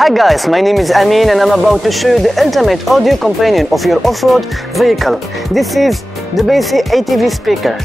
Hi guys, my name is Amin and I'm about to show you the ultimate audio companion of your off-road vehicle. This is the DIBEISI ATV speaker.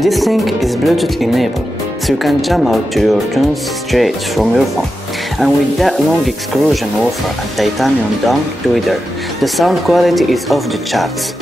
This thing is Bluetooth enabled, so you can jam out to your tunes straight from your phone. And with that long excursion woofer and titanium dome tweeter, the sound quality is off the charts.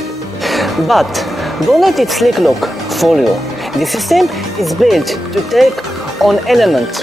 But don't let its slick look fool you. The system is built to take on element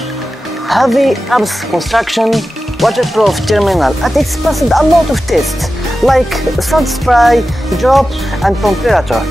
heavy abs construction waterproof terminal and it's passed a lot of tests like salt spray, drop and temperature.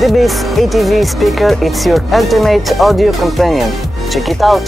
The DIBEISI ATV speaker it's your ultimate audio companion. Check it out.